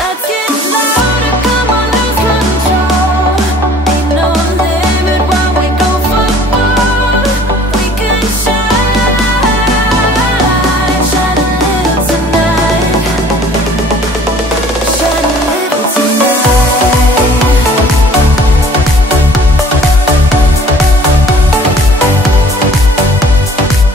Let's get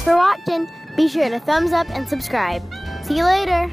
Thanks for watching. Be sure to thumbs up and subscribe. See you later.